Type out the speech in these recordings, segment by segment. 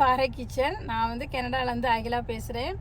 காரை கிச்சன். நான் வந்து கனடாலேருந்து அகிலா பேசுகிறேன்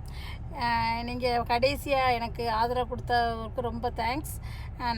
நீங்கள் கடைசியாக எனக்கு ஆதரவு கொடுத்தவருக்கு ரொம்ப தேங்க்ஸ்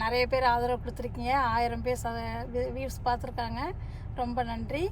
நிறைய பேர் ஆதரவு கொடுத்துருக்கீங்க. ஆயிரம் பேர் ச வியூஸ் பார்த்துருக்காங்க. ரொம்ப நன்றி.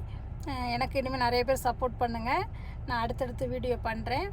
எனக்கு இனிமேல் நிறைய பேர் சப்போர்ட் பண்ணுங்கள் நான் அடுத்தடுத்து வீடியோ பண்ணுறேன்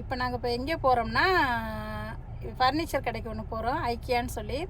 இப்போ நாங்கள் இப்போ எங்கே போகிறோம்னா ஃபர்னிச்சர் கடைக்கு ஒன்று போகிறோம் ஐக்கியான்னு சொல்லி.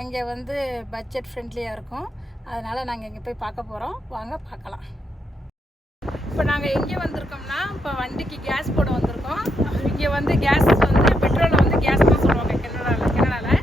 அங்கே வந்து பட்ஜெட் ஃப்ரெண்ட்லியாக இருக்கும். அதனால் நாங்கள் இங்கே போய் பார்க்க போகிறோம் வாங்க பார்க்கலாம். இப்போ நாங்கள் எங்கே வந்திருக்கோம்னா இப்போ வண்டிக்கு கேஸ் போட வந்திருக்கோம். இங்கே வந்து கேஸ் வந்து பெட்ரோலை வந்து கேஸ் தான் சொல்லுவாங்க கனடாவில் கனடாவில்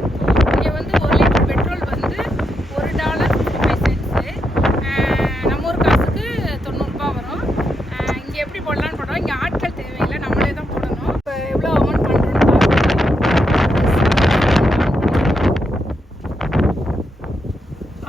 இங்கே வந்து ஒரு லிட்டர் பெட்ரோல் வந்து ஒரு டாலர் ஃபிஃப்டி ஃபைவ் சென்ட்ஸு நம்ம ஊர் காசுக்கு தொண்ணூறுரூபா வரும். இங்கே எப்படி போடலான்னு போடுறோம் இங்கே ஆட்கள் தேவையில்லை நம்மளே தான் போடணும். இப்போ எவ்வளோ அமௌண்ட் பண்ணுறோன்னு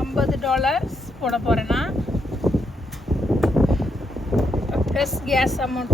ஐம்பது டாலர்ஸ் போட போகிறேன்னா ப்ளஸ் கேஸ் அமௌண்ட்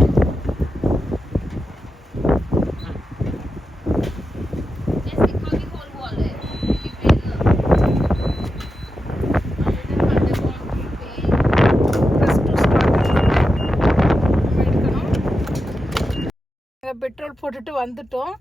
பெட்ரோல் போட்டுட்டு வந்துட்டோம்.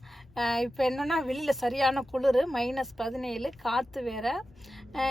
இப்போ என்னென்னா வெளியில் சரியான குளிர் மைனஸ் பதினேழு காற்று வேறு.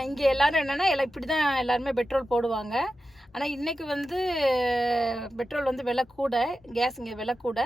இங்கே எல்லோரும் என்னென்னா எல்லாம் இப்படி தான் எல்லாருமே பெட்ரோல் போடுவாங்க. ஆனால் இன்றைக்கி வந்து பெட்ரோல் வந்து விலை கூட கேஸ் இங்கே விலை கூட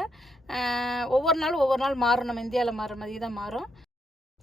ஒவ்வொரு நாள் ஒவ்வொரு நாள் மாறும். நம்ம இந்தியாவில் மாறுற மாதிரி தான் மாறும்.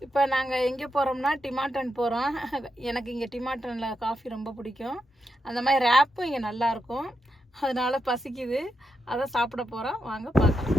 இப்போ நாங்கள் எங்கே போகிறோம்னா டிமாட்டன் போகிறோம் எனக்கு இங்கே டிமாட்டனில் காஃபி ரொம்ப பிடிக்கும். அந்த மாதிரி ரேப்பும் இங்கே நல்லாயிருக்கும் அதனால் பசிக்குது. அதை சாப்பிட போகிறோம் வாங்க பார்க்கலாம்.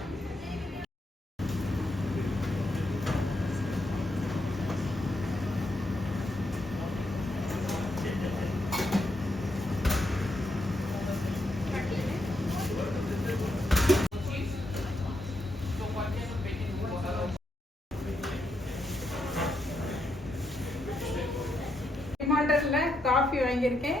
டிமாண்டரில் காஃபி வாங்கியிருக்கேன்.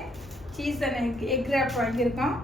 Cheese and egg egg wrap வாங்கியிருக்கோம்.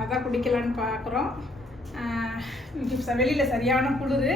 அதான் குடிக்கலான்னு பார்க்குறோம். வெளியில் சரியான குளிர்.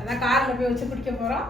அதான் காரில் போய் வச்சு குடிக்க போகிறோம்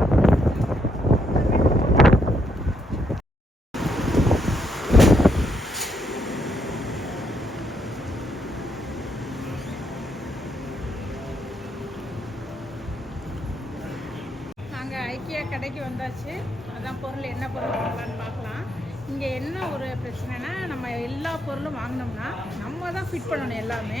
ஐக்கியா கடைக்கு வந்தாச்சு. அதான் பொருள் என்ன பொருள் வாங்கலாம்னு பார்க்கலாம். இங்கே என்ன ஒரு பிரச்சனைனா நம்ம எல்லா பொருளும் வாங்கினோம்னா நம்ம தான் ஃபிட் பண்ணணும் எல்லாமே.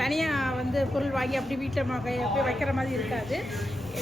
தனியாக வந்து பொருள் வாங்கி அப்படி வீட்டில் போய் வைக்கிற மாதிரி இருக்காது.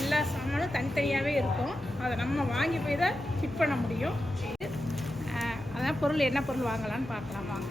எல்லா சாமானும் தனித்தனியாகவே இருக்கும். அதை நம்ம வாங்கி போய் தான் ஃபிட் பண்ண முடியும். அதான் பொருள் என்ன பொருள் வாங்கலாம்னு பார்க்கலாம். வாங்க.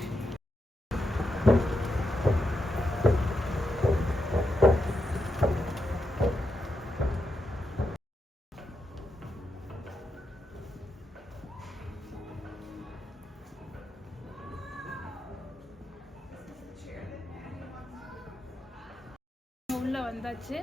வந்தாச்சு.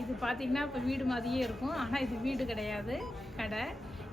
இது பார்த்தீங்கன்னா இப்போ வீடு மாதிரியே இருக்கும். ஆனால் இது வீடு கிடையாது கடை.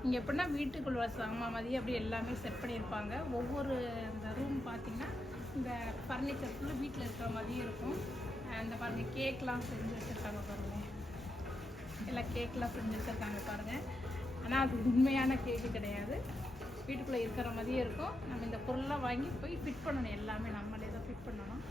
இங்கே எப்படின்னா வீட்டுக்குள்ள சாமான் மாதிரி அப்படி எல்லாமே செட் பண்ணியிருப்பாங்க. ஒவ்வொரு இந்த ரூம் பார்த்திங்கன்னா இந்த ஃபர்னிச்சர் ஃபுல்லாக வீட்டில் இருக்கிற மாதிரியே இருக்கும். அந்த இந்த கேக்லாம் செஞ்சு வச்சுருக்காங்க பாருங்கள் எல்லாம் கேக்லாம் செஞ்சு வச்சுருக்காங்க பாருங்கள் ஆனால் அது உண்மையான கேக்கு கிடையாது. வீட்டுக்குள்ளே இருக்கிற மாதிரியே இருக்கும். நம்ம இந்த பொருள்லாம் வாங்கி போய் ஃபிட் பண்ணணும். எல்லாமே நம்மளே தான் ஃபிட் பண்ணணும்.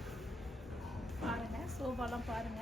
பாருங்க சோஃபாலாம் பாருங்க.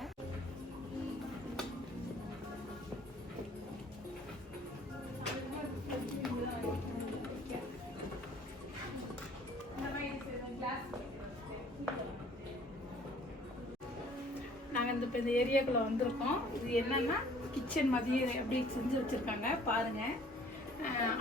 நாங்கள் இந்த இப்போ இந்த ஏரியாக்குள்ளே வந்திருக்கோம். இது என்னென்னா கிச்சன் மதியம் அப்படியே செஞ்சு வச்சுருக்காங்க. பாருங்கள்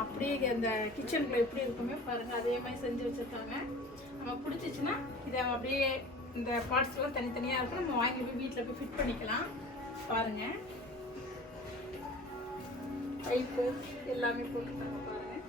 அப்படியே அந்த கிச்சனுக்குள்ளே எப்படி இருக்குமே பாருங்கள் அதே மாதிரி செஞ்சு வச்சுருக்காங்க. நம்ம பிடிச்சிச்சின்னா இதை அப்படியே இந்த பார்ட்ஸ்லாம் தனித்தனியாக இருக்கும். நம்ம வாங்கி போய் வீட்டில் போய் ஃபிட் பண்ணிக்கலாம். பாருங்கள் பைப்பு எல்லாமே போட்டுருக்காங்க பாருங்கள்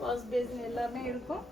வாஷ் பேசின் எல்லாமே இருக்கும்.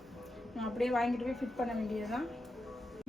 நம்ம அப்படியே வாங்கிட்டு போய் ஃபிட் பண்ண வேண்டியதுதான்.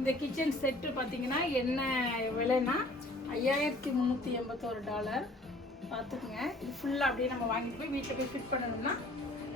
இந்த கிச்சன் செட்டு பார்த்தீங்கன்னா என்ன விலைன்னா ஐயாயிரத்தி முந்நூற்றி எண்பத்தோரு டாலர் பார்த்துக்குங்க இது ஃபுல்லாக அப்படியே நம்ம வாங்கிட்டு போய் வீட்டில் போய் ஃபிட் பண்ணணும்னா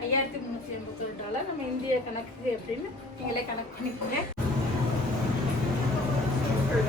ஐயாயிரத்தி முந்நூற்றி எண்பத்தொரு டாலர் நம்ம இந்திய கணக்கு எப்படின்னு நீங்களே கணக்கு பண்ணிக்கோங்க. வந்து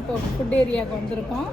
இப்போ ஃபுட் ஏரியாவுக்கு வந்திருக்கோம்.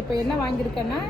இப்போ என்ன வாங்கியிருக்கேன்னா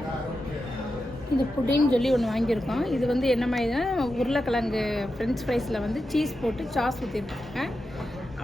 இந்த புடின்னு சொல்லி ஒன்று வாங்கியிருக்கோம். இது வந்து என்ன மாதிரினா உருளைக்கிழங்கு ஃப்ரெஞ்ச் ஃப்ரைஸில் வந்து சீஸ் போட்டு சாஸ் ஊற்றிருக்காங்க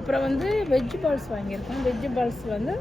அப்புறம் வந்து வெஜ் பால்ஸ் வாங்கியிருக்கோம். வெஜ் பால்ஸ் வந்து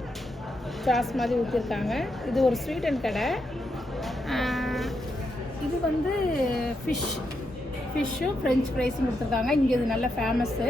சாஸ் மாதிரி ஊற்றிருக்காங்க இது ஒரு ஸ்வீட் அண்ட் கடை. இது வந்து ஃபிஷ் ஃபிஷ்ஷும் ஃப்ரெஞ்ச் ஃப்ரைஸும் கொடுத்துருக்காங்க. இங்கே இது நல்ல ஃபேமஸ்ஸு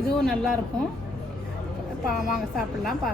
இதுவும் நல்லாயிருக்கும் பா வாங்க சாப்பிட்லாம் பா.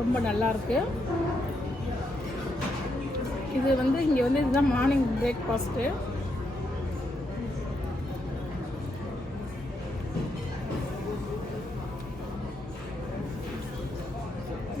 ரொம்ப நல்லாயிருக்கு இது வந்து இங்கே வந்து இதுதான் மார்னிங் பிரேக்ஃபாஸ்ட்டு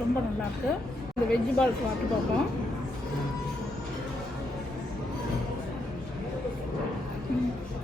ரொம்ப நல்லா இருக்கு. இந்த வெஜ் பால்ஸ் பார்த்து பார்ப்போம்.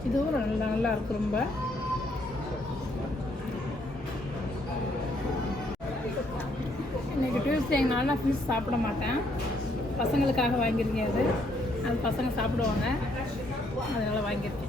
இதுவும் நல்லா நல்லா இருக்கு ரொம்ப. இன்னைக்கு டியூஸ்டேங்கனால நான் ஃபிஷ் சாப்பிட மாட்டேன். பசங்களுக்காக வாங்கியிருக்கேன் அது. அது பசங்க சாப்பிடுவாங்க. அதனால் வாங்கியிருக்கேன்.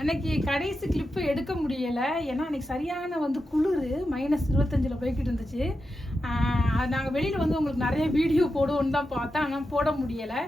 அன்னைக்கு கடைசி கிளிப்பு எடுக்க முடியலை. ஏன்னா அன்னைக்கு சரியான வந்து குளிர் மைனஸ் இருபத்தஞ்சில் போய்கிட்டு இருந்துச்சு. நாங்கள் வெளியில் வந்து உங்களுக்கு நிறைய வீடியோ போடுவோன்னு தான் பார்த்தோம் ஆனால் போட முடியலை.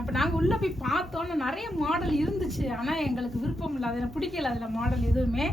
இப்போ நாங்கள் உள்ளே போய் பார்த்தோன்னா நிறைய மாடல் இருந்துச்சு. ஆனால் எங்களுக்கு விருப்பம் இல்லை. அதில் பிடிக்கல அதில் மாடல் எதுவுமே.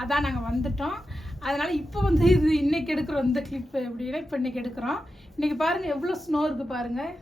அதான் நாங்கள் வந்துட்டோம். அதனால் இப்போ வந்து இது இன்னைக்கு எடுக்கிறோம் இந்த கிளிப்பு அப்படின்னா இப்போ இன்னைக்கு எடுக்கிறோம். இன்னைக்கு பாருங்கள் எவ்வளோ ஸ்னோ இருக்குது பாருங்கள்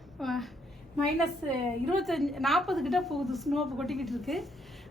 மைனஸ் இருபத்தஞ்சி நாற்பது கிட்ட போகுது ஸ்னோ இப்போ கொட்டிக்கிட்டு இருக்குது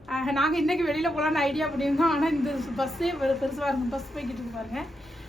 நாங்கள் இன்றைக்கி வெளியில் போகலான்னு ஐடியா பண்ணியிருந்தோம். ஆனால் இந்த பஸ்ஸே பெருசாக இருக்கும் பஸ் போய்கிட்டு இருக்கு பாருங்க.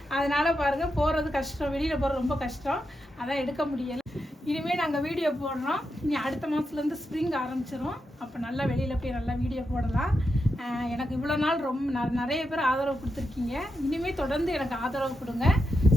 அதனால் பாருங்கள் போகிறது கஷ்டம். வெளியில் போகிறது ரொம்ப கஷ்டம். அதான் எடுக்க முடியலை. இனிமேல் நாங்கள் வீடியோ போடுறோம். இனி அடுத்த மாதத்துலேருந்து ஸ்ப்ரிங் ஆரம்பிச்சிடும் அப்போ நல்லா வெளியில் போய் நல்லா வீடியோ போடலாம். எனக்கு இவ்வளோ நாள் ரொம்ப ந- நிறைய பேர் ஆதரவு கொடுத்துருக்கீங்க. இனிமேல் தொடர்ந்து எனக்கு ஆதரவு கொடுங்க.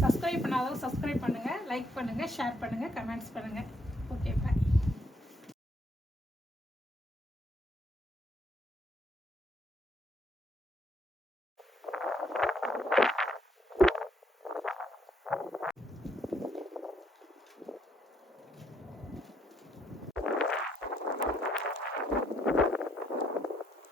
சப்ஸ்கிரைப் பண்ணாதவங்க சப்ஸ்கிரைப் பண்ணுங்கள் லைக் பண்ணுங்கள் ஷேர் பண்ணுங்கள் கமெண்ட்ஸ் பண்ணுங்கள் ஓகே